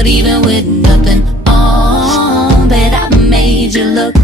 But even with nothing on. Bet I made you look